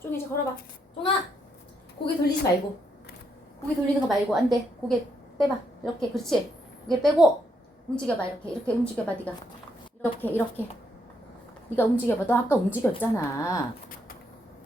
쫑이 이제 걸어봐. 쫑아! 고개 돌리지 말고. 고개 돌리는 거 말고. 안 돼. 고개 빼봐. 이렇게. 그렇지. 고개 빼고. 움직여봐. 이렇게. 이렇게 움직여봐. 네가 이렇게. 이렇게. 네가 움직여봐. 너 아까 움직였잖아.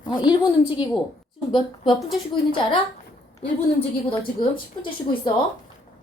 어, 1분 움직이고. 지금 몇, 몇 분째 쉬고 있는지 알아? 1분 움직이고 너 지금 10분째 쉬고 있어.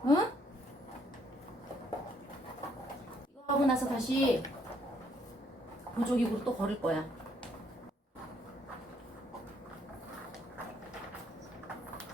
응? 이거 하고 나서 다시 보조기구로 또 걸을 거야.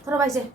돌아봐 이제.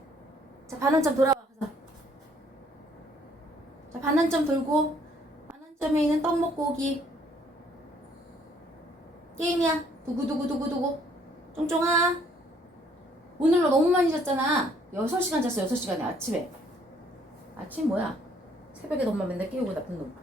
자 반환점 돌아와. 가서. 자 반환점 돌고 반환점에 있는 떡 먹고 오기. 게임이야. 두구두구두구두구. 쫑쫑아. 오늘로 너무 많이 잤잖아. 6시간 잤어 6시간에 아침에. 아침 뭐야? 새벽에 엄마 맨날 깨우고 나쁜 놈.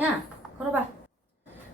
야 걸어봐.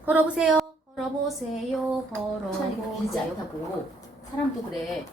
걸어보세요. 걸어보세요. 걸어보세요. 길지 않다고. 사람도 그래.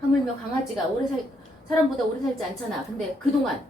하물며 강아지가 오래 살 사람보다 오래 살지 않잖아. 근데 그동안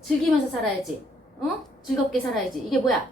즐기면서 살아야지. 어? 즐겁게 살아야지. 이게 뭐야?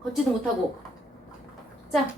걷지도 못하고. 자.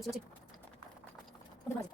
그렇지 그렇지 그렇지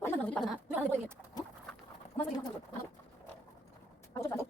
완전 나오는 거잖아 우리 안에 뭐 이게 어? 빨리 하고 하고 아 어쩌지 말고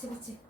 그렇지, 그렇지.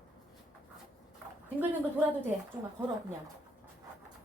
뱅글뱅글 돌아도 돼. 좀가 걸어 그냥.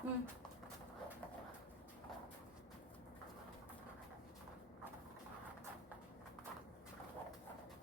응.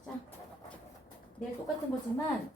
자, 매일 똑같은 거지만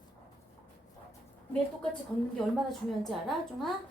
매일 똑같이 걷는 게 얼마나 중요한지 알아, 종아?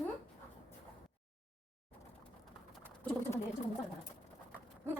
응? 응,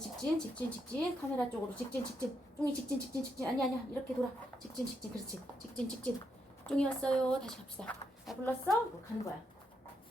직진, 직진, 직진, 카메라 쪽으로 직진, 직진, 종이 직진, 직진, 직진, 아니 아니야, 이렇게 돌아, 직진, 직진, 그렇지, 직진, 직진. 종이 왔어요. 다시 갑시다. 나 불렀어? 뭐 가는 거야.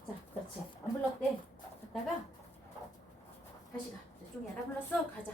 자, 그렇지. 안 불렀대. 갔다가 다시 가. 종이야, 나 불렀어? 가자.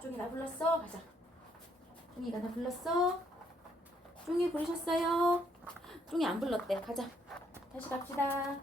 종이 나 불렀어? 가자. 종이가 나 불렀어? 종이 부르셨어요? 종이 안 불렀대. 가자. 다시 갑시다.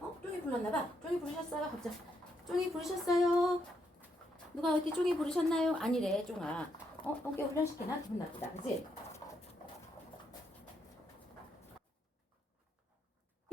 어? 종이 불렀나봐. 종이 부르셨어요? 가자. 종이 부르셨어요? 누가 어디 종이 부르셨나요? 아니래, 종아. 어? 똥개 훈련시키나? 기분 나쁘다. 그지?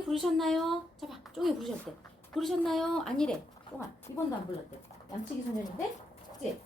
부르셨나요? 자, 봐. 종이 부르셨대. 부르셨나요? 아니래. 종아. 이번도 안 불렀대. 양치기 소년인데? 그지?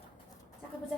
자, 가보자.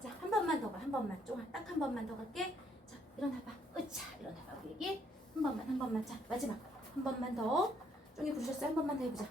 자, 한 번만 더 가. 한 번만. 종아, 딱 한 번만 더 갈게. 자, 일어나봐. 으차. 일어나봐. 우리 애기. 한 번만, 한 번만. 자, 마지막. 한 번만 더. 종이 부르셨어요? 한 번만 더 해보자.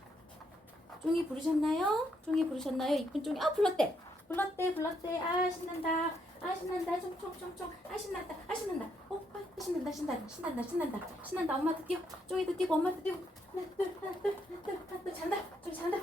종이 부르셨나요? 종이 부르셨나요? 이쁜 종이. 아, 불렀대. 불렀대 불렀대. 아 신난다. 아 신난다. 총총총총. 아 신난다. 아 신난다. 어 아, 신난다. 신난다. 신난다. 신난다. 신난다. 엄마도 뛰어. 종이도 뛰고 엄마도 뛰고. 하나 둘 하나 둘 하나 둘 하나 둘. 잘한다. 종이 잘한다.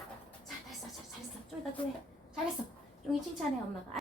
자 잘했어. 잘, 잘했어. 종이 나도 해. 잘했어. 종이 칭찬해 엄마가. 아이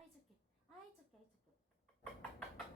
착해.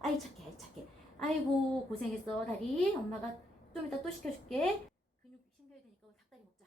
아이 착해. 아이 착해. 아이 착해. 아이고 고생했어 다리. 엄마가 좀 이따 또 시켜줄게. 근육 신겨야 되니까 오늘 닭다리 먹자.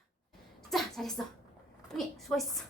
자 잘했어. 종이 수고했어.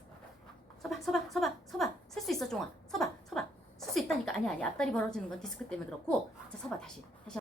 서봐 서봐 서봐 서봐. 설 수 있어 종아. 서봐 서봐. 쓸수 있다니까. 아니 아니 앞다리 벌어지는 건 디스크 때문에 그렇고. 자 서봐 다시. 다시